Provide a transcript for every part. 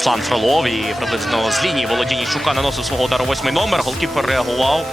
Руслан Фролов і приблизно з лінії володіння Шука наносив свого удару восьмий номер. Голкіпер реагував.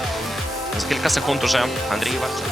За кілька секунд уже Андрій Варчак.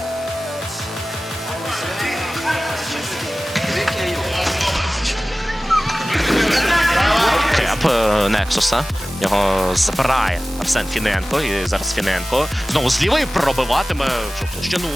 Кеп Нексуса. Його забирає Арсен Фіненко. І зараз Фіненко знову з лівої пробиватиме площину.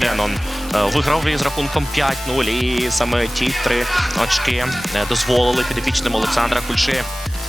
Денон е, виграв із рахунком 5-0. І саме ті три очки е, дозволили підопічним Олександра Кульши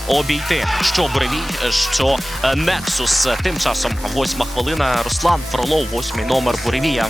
обійти. Що Буревій, що е, Нексус. Тим часом восьма хвилина. Руслан Фролов, восьмий номер Буревія.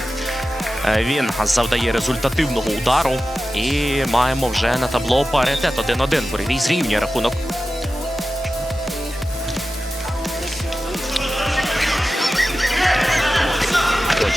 Він завдає результативного удару. І маємо вже на табло паритет 1-1. Буревій зрівнює рахунок.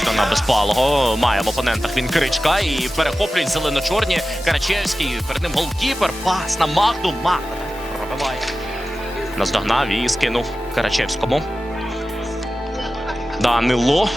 Точно на безпалого. Має в опонентах він кричка і перехоплюють зелено-чорні. Карачевський. Перед ним голкіпер. Пас на Магду. Магда пробиває. Наздогнав і скинув Карачевському. Данило.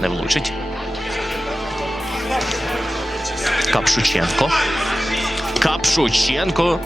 Не влучить. Капшученко. Капшученко.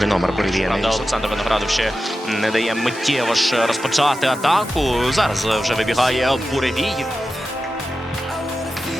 Другий номер. Правда, Олександр Виноградов ще не дає миттєво ж розпочати атаку. Зараз вже вибігає Буревій.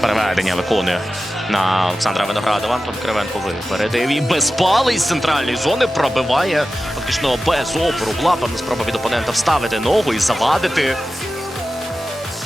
Переведення виконує на Олександра Виноградова. Антон Кривенко випередив і безпалий з центральної зони пробиває фактично без опору. Певна спроба від опонента вставити ногу і завадити.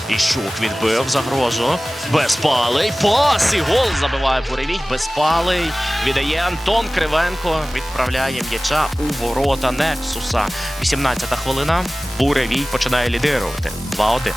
І Щук відбив загрозу. Безпалий. Пас і гол забиває Буревій. Безпалий. Віддає Антон Кривенко. Відправляє м'яча у ворота Нексуса. 18-та хвилина. Буревій починає лідирувати. 2-1.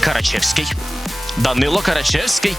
Карачевський. Данило Карачевський.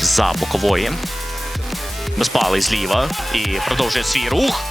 За бокової. Безпалий зліва. І продовжує свій рух.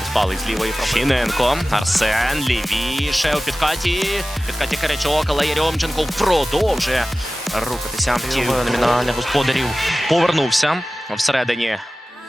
Безпалий з лівої Фіненко. Арсен. Лівіше у підкаті. Підкаті Карячок, але Єрьомченко продовжує рухатися. Ті номінальних господарів повернувся. Всередині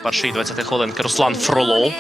першої 20 хвилинки Руслан Фролов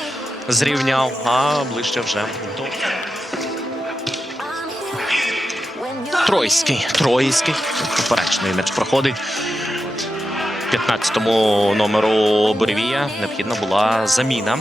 зрівняв, а ближче вже до Тройський. Тройський. Поперечний м'яч проходить. 15-му номеру Буревія необхідна була заміна.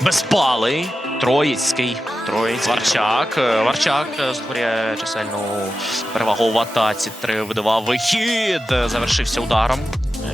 Безпалий. Троїцький. Троїцький. Варчак. Варчак створює чисельну перевагу в атаці. Три видавав вихід. Завершився ударом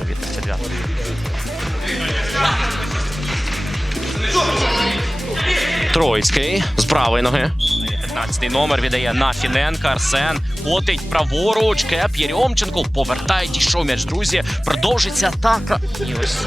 від 39 Троїцький з правої ноги. 15-й номер віддає на Фіненка. Арсен котить праворуч. Кеп Єрьомченко повертає дійшов м'яч, друзі. Продовжиться атака. І ось.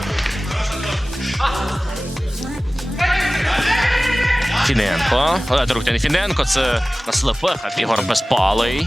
Фіненко. Е, Друг не Фіненко. Це на слепеха. Ігор Безпалий.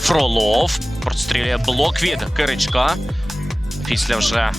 Фролов. Прострілює блок від Киричка. Після вже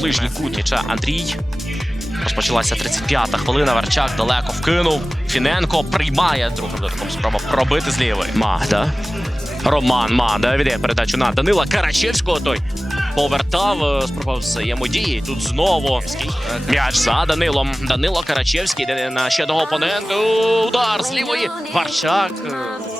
ближній кут м'яча Андрій. Розпочалася 35-та хвилина. Варчак далеко вкинув. Фіненко приймає другим дотиком спроба пробити з лівої. Магда. Роман Мада віддає передачу на Данила Карачевського. Той повертав, е, спробував взаємодії. Тут знову м'яч за Данилом. Данило Карачевський йде на ще одного опонента. Удар з лівої. Варчак е,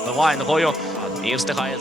вбиває ногою і встигає.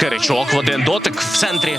Киричок в один дотик в центрі.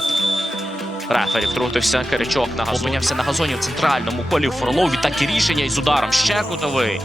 Рефері втрутився. Киричок на газоні. Опинявся на газоні в центральному колі Фролов. Відтак і рішення із ударом. Ще кутовий.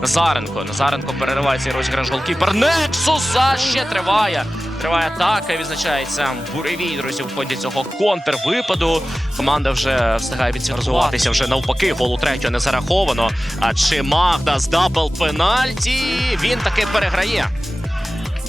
Назаренко. Назаренко перериває цей розіграш голкіпер. Нексуса ще триває. Триває атака. Відзначається буревій. Друзі, в ході цього контрвипаду. Команда вже встигає відсвяткуватися. Вже навпаки. Голу третього не зараховано. А чи Магда з дабл пенальті? Він таки переграє.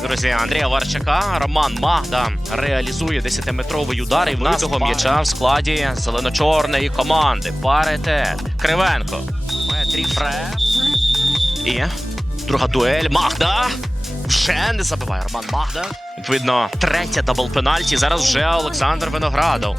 Друзі, Андрія Варчака, Роман Магда реалізує 10-метровий удар і в нас вбитого м'яча в складі зелено-чорної команди. Паритет. Кривенко. Метрі Фре. І друга дуель. Магда. Вже не забиває Роман Магда. Відповідно, третя дабл пенальті. Зараз вже Олександр Виноградов.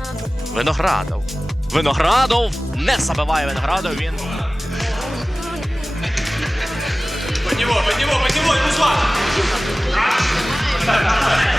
Виноградов. Виноградов не забиває Виноградов. Він Под него, под него, под него, Руслан!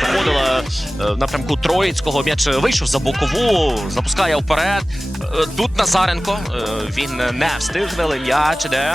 Проходила е, напрямку Троїцького. М'яч вийшов за бокову, запускає вперед. Е, Тут Назаренко. е, Він не встиг, але м'яч іде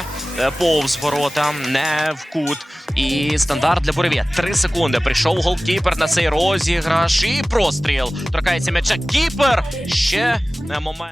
повз ворота, не в кут. І стандарт для Буревія. Три секунди. Прийшов голкіпер на цей розіграш. І простріл. Торкається м'яча. Кіпер. Ще не момент.